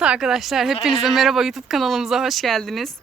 Evet arkadaşlar hepinize merhaba YouTube kanalımıza hoş geldiniz.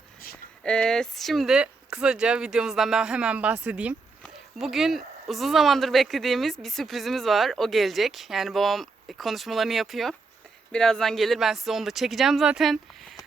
Ee, şimdi kısaca videomuzdan ben hemen bahsedeyim. Bugün uzun zamandır beklediğimiz bir sürprizimiz var. O gelecek. Yani babam konuşmalarını yapıyor. Birazdan gelir ben size onu da çekeceğim zaten.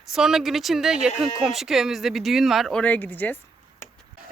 Sonra gün içinde yakın komşu köyümüzde bir düğün var. Oraya gideceğiz.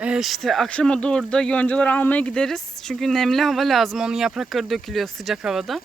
Ee, işte akşama doğru da yoncaları almaya gideriz. Çünkü nemli hava lazım. Onun yaprakları dökülüyor sıcak havada.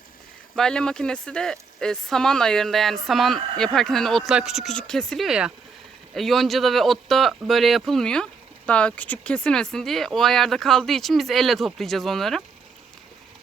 Balya makinesi de e, saman ayarında yani saman yaparken hani otlar küçük küçük kesiliyor ya. E, yoncada ve otta böyle yapılmıyor. Daha küçük kesilmesin diye o ayarda kaldığı için biz elle toplayacağız onları.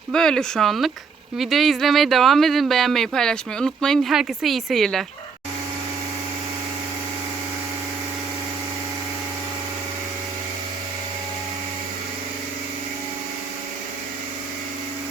Böyle şu anlık. Videoyu izlemeye devam edin, beğenmeyi, paylaşmayı unutmayın. Herkese iyi seyirler.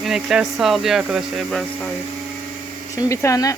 İnekler sağlıyor arkadaşlar. Burası sağlıyor. Şimdi bir tane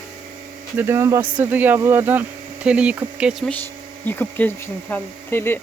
dedemin bastırdığı yavrulardan teli yıkıp geçmiş. Yıkıp geçmiş. yani Tel, teli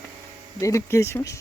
delip geçmiş.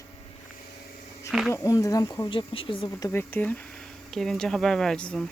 Şimdi onu dedem kovacakmış. Biz de burada bekleyelim. Gelince haber vereceğiz onu.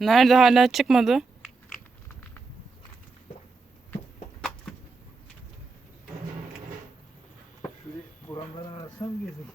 Nerede hala çıkmadı? Şöyle buramları arasam gezdik.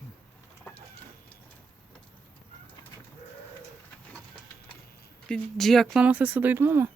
Bir ciyaklama sesi duydum ama.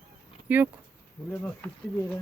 Yok. Böyle nasıl gitti bir yere?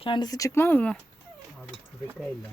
Kendisi çıkmaz mı? Abi köpek değil ya.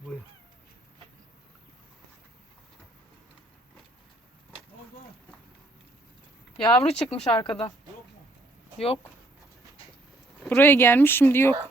Buyur. Yavru çıkmış arkada. Yok. Buraya gelmiş şimdi yok.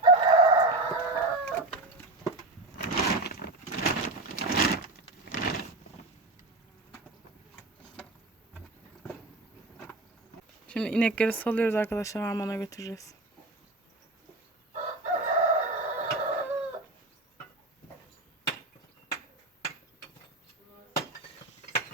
Şimdi inekleri salıyoruz arkadaşlar harmana götüreceğiz.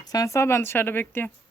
Sen sağ ben dışarıda bekleyeyim.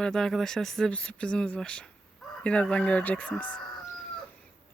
Arada arkadaşlar size bir sürprizimiz var. Birazdan göreceksiniz.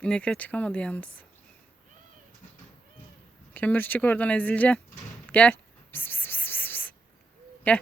İnekler çıkamadı yalnız. Kömür çık oradan ezileceksin. Gel. Pıs pıs pıs pıs pıs. Gel.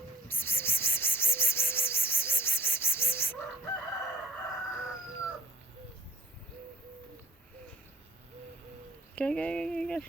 Gel gel gel gel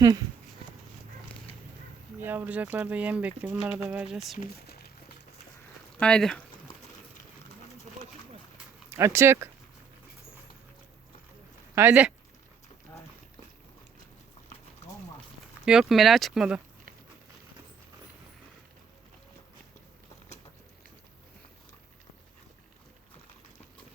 Yavrucaklar da yem bekliyor. Bunlara da vereceğiz şimdi. Haydi. Açık. Haydi. Yok Mela çıkmadı.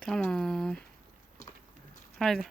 Tamam. Haydi.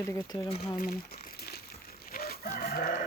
İnekleri götürelim harmana.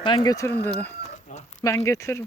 Ben götürürüm dedi. Ben götürürüm.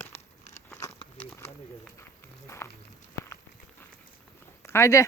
Haydi.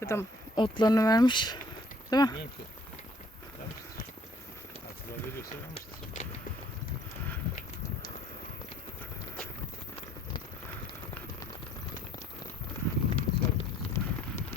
Dedem otlarını vermiş. Değil mi? Niye ki? Aslında veriyorsa vermiştir.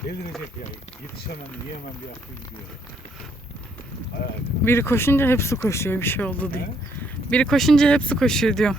Delirecek ya. Yetişemem, yiyemem bir aklı gidiyor. Evet. Biri koşunca hepsi koşuyor bir şey oldu diye. He? Biri koşunca hepsi koşuyor diyorum.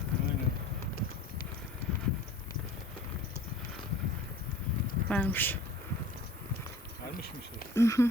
Aynen. Vermiş. Almış mı şey? Hı hı.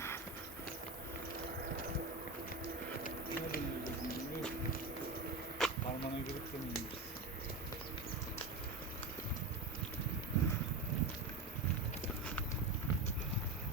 Harmana girip de mi yiyoruz?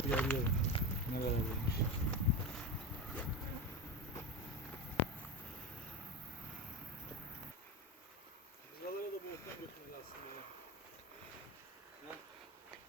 Bir arıyorum. Ne var arıyormuş?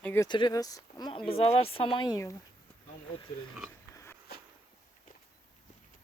E, götürüyoruz. Ama buzağlar saman yiyorlar. Tam o trenin işte.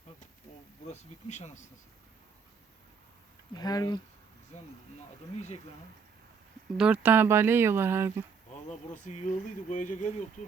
Bak o, burası bitmiş anasını. satayım. Her gün. Güzel bunlar adamı yiyecekler ha. Dört tane balya yiyorlar her gün. Valla burası yığılıydı koyacak yer yoktu.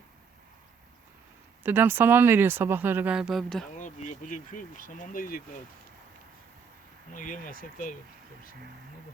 Dedem saman veriyor sabahları galiba bir de. Valla bu yapacak bir şey yok. Bu saman da yiyecekler artık. Ama yemezsek daha iyi olur. Tabii samanla da.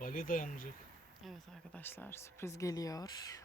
Balya dayanmayacak. Evet arkadaşlar sürpriz geliyor.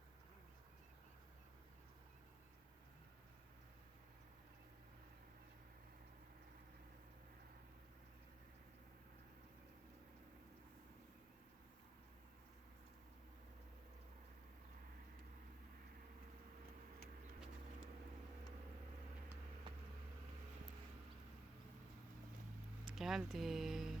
Geldi.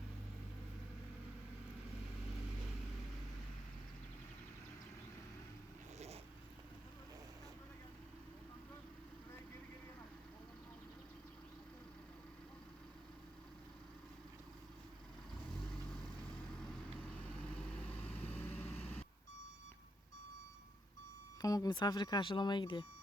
Pamuk misafiri karşılamaya gidiyor.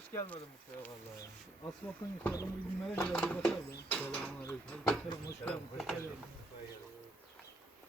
Hiç gelmedim bu köye vallahi ya. Asfalttan geçti adamı bilmeye bile bir bakar lan. Selamünaleyküm. Selam hoş geldin. Tekrar geldin.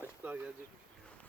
Açık daha gelecekmiş.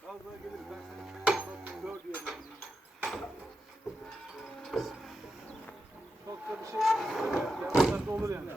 Az daha gelir ben seni gör diyorum. Çok da bir şey yapmadan da olur yani.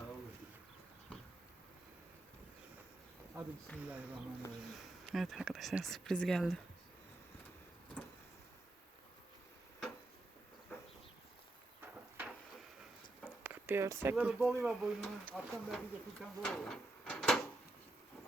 Hadi bismillahirrahmanirrahim. Evet arkadaşlar sürpriz geldi. Kapıyı örtsek mi? Bunları dolayıver boynunu. Akşam belki de Furkan böyle olur.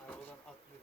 Arabadan atlıyor.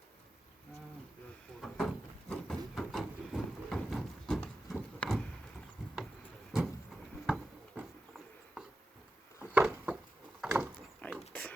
Ait.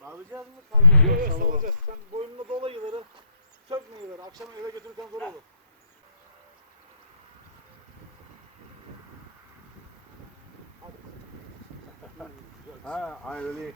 Bağlayacağız mı? Yok yok salacağız. Sen boynuna dola yılları. Sökme yılları. Akşam eve götürürken zor olur. Ha ayrılı.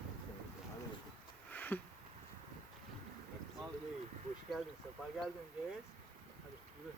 Hoş geldin. Sefa geldin. Geç. Hadi yürü.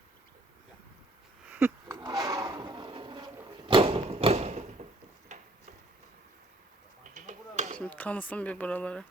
Şimdi tanısın bir buraları.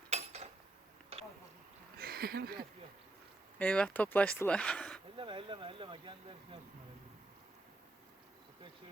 Eyvah toplaştılar. Elleme elleme elleme.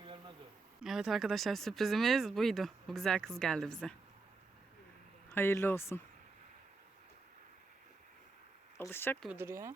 Vermez o. Evet arkadaşlar sürprizimiz buydu. Bu güzel kız geldi bize. Hayırlı olsun. Alışacak gibi duruyor ha?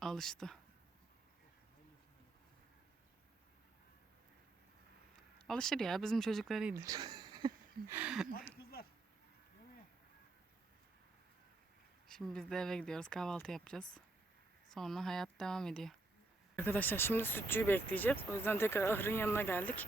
Alıştı. Alışır ya bizim çocuklar iyidir. Şimdi biz de eve gidiyoruz kahvaltı yapacağız. Sonra hayat devam ediyor. Arkadaşlar şimdi sütçüyü bekleyeceğiz. O yüzden tekrar ahırın yanına geldik.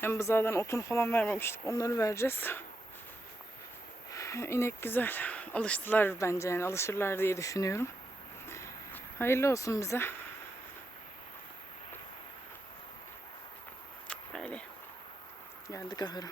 Hem buzağdan otunu falan vermemiştik. Onları vereceğiz. İnek güzel. Alıştılar bence yani. Alışırlar diye düşünüyorum. Hayırlı olsun bize. Böyle. Geldik ahıra.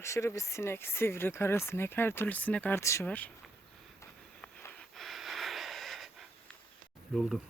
Aşırı bir sinek, sivri, kara sinek, her türlü sinek artışı var. Yoldum.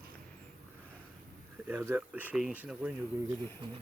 Evde şeyin içine koyunca gölge düşsün.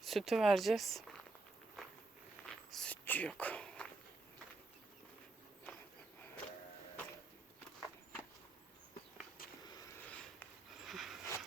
Sütü vereceğiz. Sütçü yok.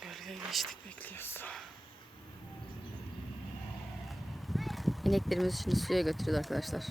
Bölgeye geçtik bekliyoruz. İneklerimizi şimdi suya götürüyoruz arkadaşlar.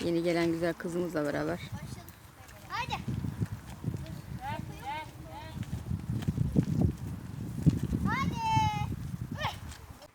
Yeni gelen güzel kızımızla beraber. Hadi.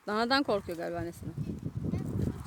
Danadan korkuyor galiba annesine.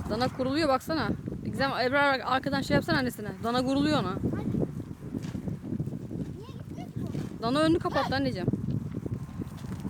Dana kuruluyor baksana. Gizem Ebrar arkadan şey yapsana annesine. Dana kuruluyor ona. Dana önünü kapattı anneciğim.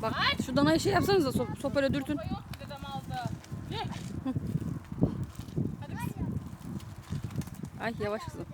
Bak şu danayı şey yapsanıza sop- sopayla dürtün. Yok dedem aldı. Ay yavaş kızım.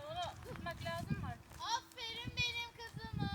Onu tutmak lazım mı? Aferin benim kızıma.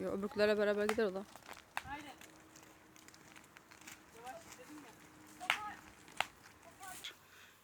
Yo, öbürkülerle beraber gider o da. Haydi.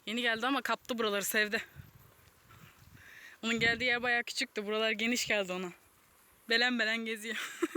Yeni geldi ama kaptı buraları sevdi. Onun geldiği yer bayağı küçüktü. Buralar geniş geldi ona. Belen belen geziyor.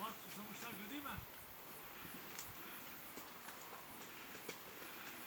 Bak susamışlar göreyim mi?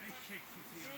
Eşek sisi ya.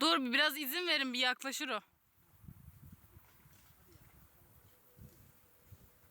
Dur bir biraz izin verin bir yaklaşır o.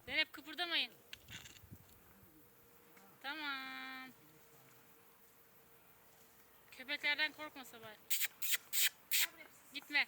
Zeynep kıpırdamayın. Tamam. Köpeklerden korkma Sabah. Gitme.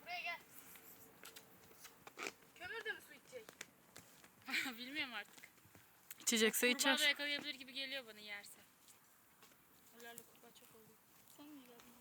Buraya gel. Kömür de mi su içecek? Bilmiyorum artık. İçecekse Kurbağa da içer. yakalayabilir gibi geliyor bana yerse. Ölerle kurbağa çok oluyor. Sen mi geldin?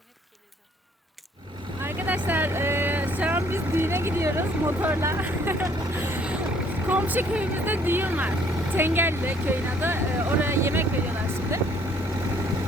O hep geliyor zaten. Arkadaşlar eee, şu an biz düğüne gidiyoruz motorla. Komşu köyümüzde düğün var. Tengelli köyün adı. Eee, oraya yemek veriyorlar şimdi.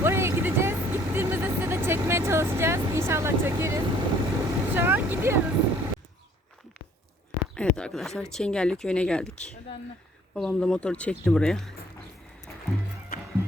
Oraya gideceğiz. Gittiğimizde size de çekmeye çalışacağız. İnşallah çekeriz. Şu an gidiyoruz. Evet arkadaşlar Çengelli köyüne geldik. Babam da motoru çekti buraya.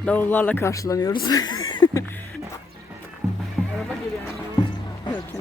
Davullarla karşılanıyoruz.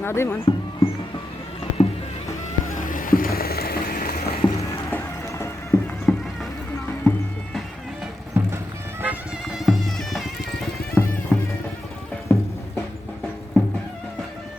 Kenardayım hani.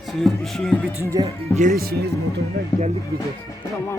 Siz işiniz bitince gelirsiniz motoruna geldik diyeceksiniz. Tamam.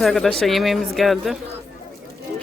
Evet arkadaşlar yemeğimiz geldi.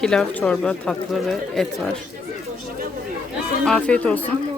Pilav, çorba, tatlı ve et var. Afiyet olsun.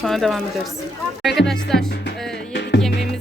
Sonra devam ederiz. Arkadaşlar e, yedik yemeğimizi.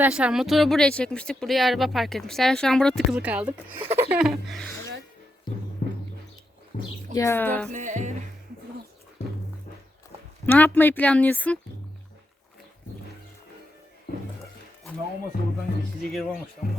Arkadaşlar motoru buraya çekmiştik. Buraya araba park etmişler. Şu an burada tıkılı kaldık. ya ne yapmayı planlıyorsun? Ne olmasa oradan geçecek ev almış ama.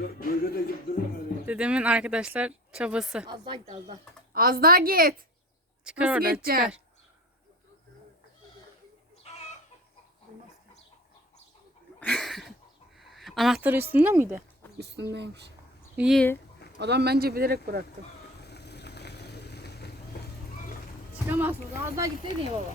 Yok. Gölgede durun öyle. Dedemin arkadaşlar çabası. Az daha git az daha. Az daha git. Çıkar Nasıl oradan geçeceksin? çıkar. Anahtarı üstünde miydi? Üstündeymiş. İyi. Adam bence bilerek bıraktı. Çıkamazsınız. Az daha gitseydin ya baba.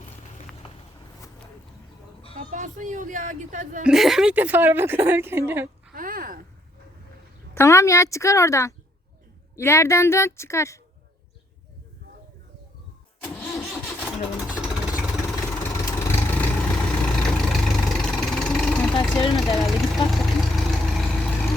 Kapansın yol ya git hadi. Dedem ilk defa araba kullanırken geldi. Ha. Tamam ya çıkar oradan. İleriden dön çıkar. Kontağı çevirmedi herhalde. Git bak bakayım.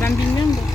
Ben bilmiyorum da.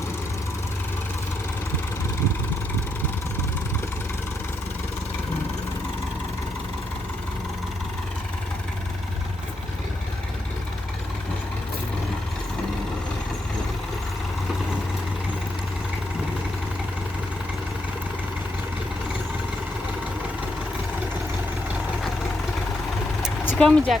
Çıkamayacak.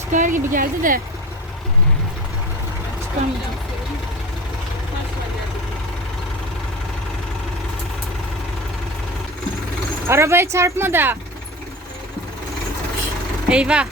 Çıkar gibi geldi de. Çıkamayacak. Arabaya çarpma da. Eyvah.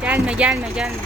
Gelme gelme gelme.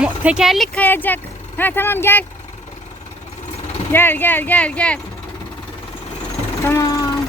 Mo- tekerlik kayacak. Ha tamam gel. Gel gel gel gel. Tamam.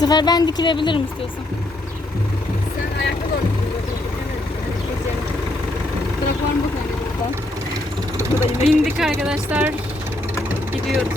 Bu sefer ben dikilebilirim istiyorsan. Sen ayakta doğru Bırak var mı Bindik arkadaşlar. Gidiyoruz.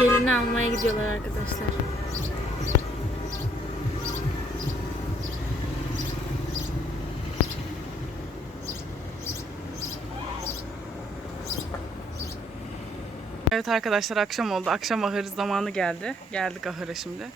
Gelini almaya gidiyorlar arkadaşlar. Evet arkadaşlar akşam oldu. Akşam ahırı zamanı geldi. Geldik ahıra şimdi.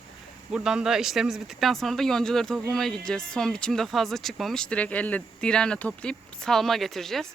Buradan da işlerimiz bittikten sonra da yoncaları toplamaya gideceğiz. Son biçimde fazla çıkmamış. Direkt elle direnle toplayıp salma getireceğiz.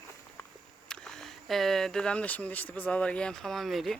Ee, dedem de şimdi işte buzağlara yem falan veriyor.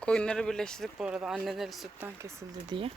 Koyunları birleştirdik bu arada. Anneleri sütten kesildi diye.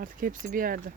Artık hepsi bir yerde.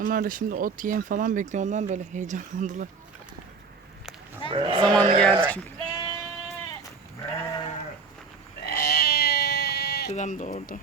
Onlar da şimdi ot yem falan bekliyor. Ondan böyle heyecanlandılar. Zamanı geldi çünkü. Dedem de orada.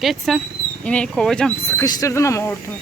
Geç sen. İneği kovacağım. Sıkıştırdın ama hortumu.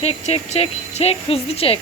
Çek çek çek. Çek hızlı çek.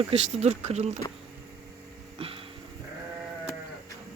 Sıkıştı dur kırıldı.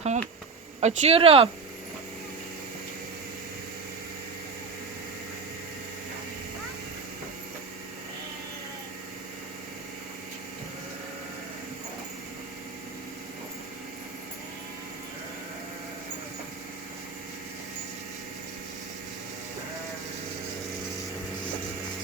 Tamam. Açıyorum.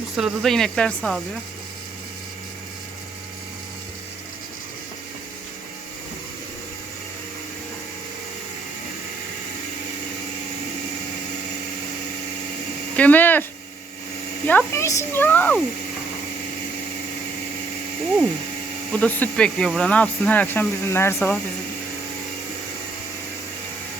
Bu sırada da inekler sağlıyor. Kömür. Yapıyorsun ya. Oo. Bu da süt bekliyor burada. Ne yapsın her akşam bizimle, her sabah bizim.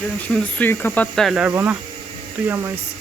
Dedim şimdi suyu kapat derler bana. Duyamayız.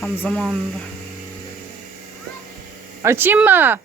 Tam zamanında. Açayım mı?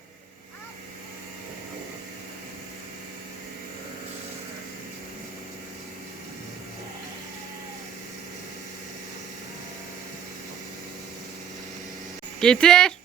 Getir.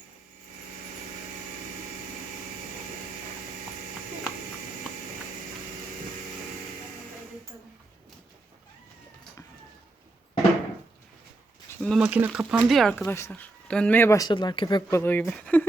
Şimdi makine kapandı ya arkadaşlar. Dönmeye başladılar köpek balığı gibi.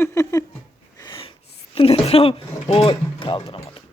Bütün etraf. O kaldıramadım.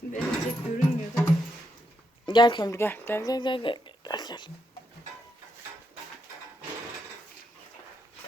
Şimdi elecek görünmüyor da. Gel kömür gel. Gel gel gel gel. Gel gel.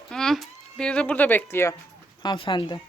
Hı, biri de burada bekliyor. Hanımefendi.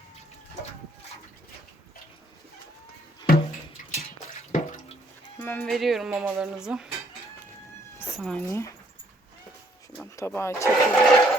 Hemen veriyorum mamalarınızı. Bir saniye. Şuradan tabağı çekelim.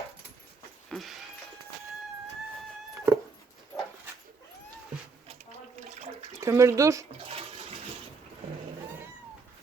Kömür dur.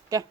Gel.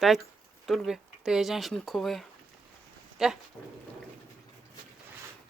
Gel. Dur bir. Değeceksin şimdi kovaya. Gel.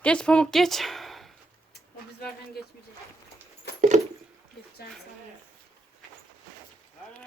Geç pamuk geç. O bizlerden geçmeyecek. Geçeceğim sanıyorum.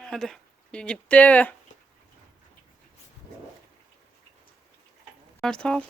Hadi. Gitti eve. Kartal.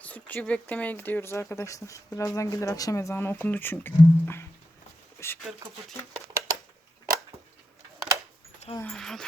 Sütçüyü beklemeye gidiyoruz arkadaşlar. Birazdan gelir akşam ezanı okundu çünkü. Işıkları kapatayım. Tamam hadi.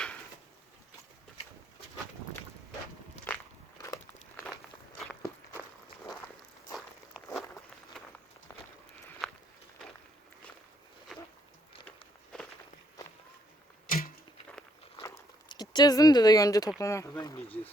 Gideceğiz değil mi dede yonca toplamaya? Hemen gideceğiz.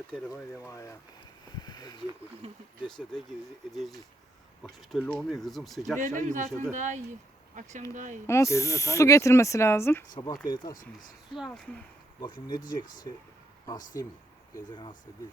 Eve telefon edeyim ayağa. Ne diyecek bakayım. Dese de gideceğiz- edeceğiz. Başka türlü olmuyor kızım. Sıcak çay Gidelim zaten yumuşadı. daha iyi. Akşam daha iyi. Ama Serine su tayyip. getirmesi lazım. Sabah da yatarsınız. Su da alsın. Bakayım ne diyecek size. Hastayım. Gezegen hasta değil.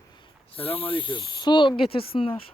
Selamünaleyküm. Su getirsinler.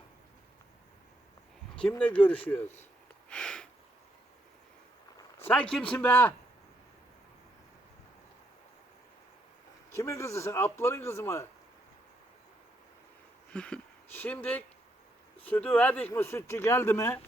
Kimle görüşüyoruz? Sen kimsin be? Kimin kızısın? Apların kızı mı? Şimdi sütü verdik mi sütçü geldi mi?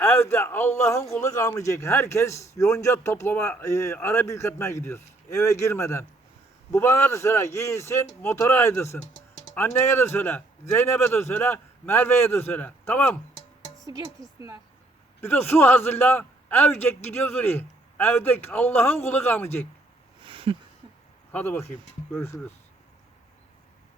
Evde Allah'ın kulu kalmayacak. Herkes yonca toplama, e, ara büyük etmeye gidiyoruz. Eve girmeden. Bu bana da söyle giyinsin, motora aydısın. Annene de söyle, Zeynep'e de söyle, Merve'ye de söyle. Tamam. Su getirsinler. Bir de su hazırla. Evcek gidiyoruz oraya. Evde Allah'ın kulu kalmayacak. Hadi bakayım. Görüşürüz.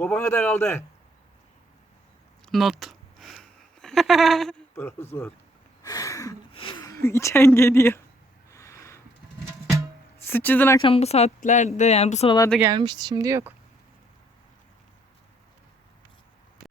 Babana da kaldı. Not. Biraz zor. İçen geliyor. Sütçüden akşam bu saatlerde yani bu sıralarda gelmişti şimdi yok.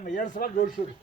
Yarın sabah görüşürüz.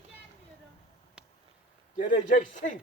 Geleceksin.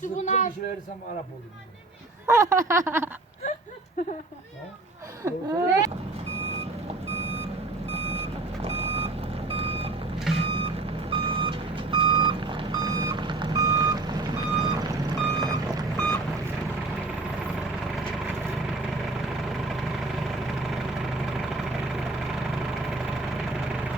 Zıkkım bir şey verirsem Arap olurum. 네.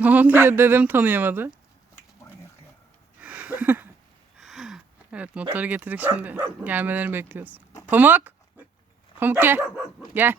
Ne oldu ya dedem tanıyamadı. evet motoru getirdik şimdi. Gelmelerini bekliyoruz. Pamuk! Pamuk gel. Gel.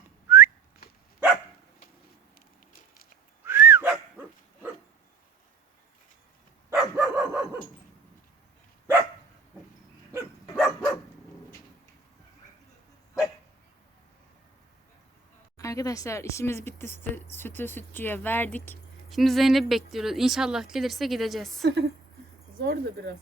Arkadaşlar işimiz bitti. Sütü, sütü sütçüye verdik. Şimdi Zeynep bekliyoruz. İnşallah gelirse gideceğiz. Zor da biraz.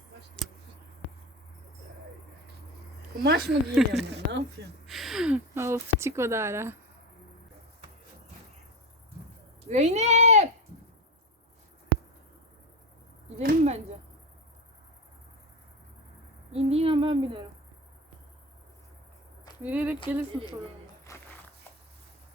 Kumaş mı giyiniyorsun? ne yapıyorsun? of çık o da ara. Zeynep! Gidelim bence. İndiğin an ben binerim. Yürüyerek gelirsin sonra.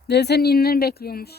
Dede senin inmeni bekliyormuş.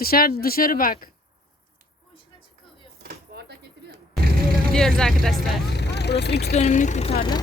Dışarı dışarı bak. Gidiyoruz arkadaşlar. Burası 3 dönümlük bir tarla.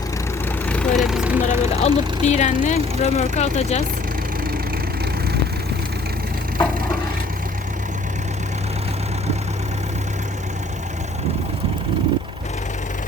Böyle biz bunlara böyle alıp direnle römorka atacağız.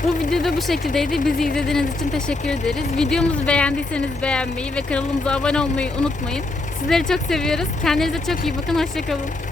Bu videoda bu şekildeydi. Bizi izlediğiniz için teşekkür ederiz. Videomuzu beğendiyseniz beğenmeyi ve kanalımıza abone olmayı unutmayın. Sizleri çok seviyoruz. Kendinize çok iyi bakın. Hoşçakalın.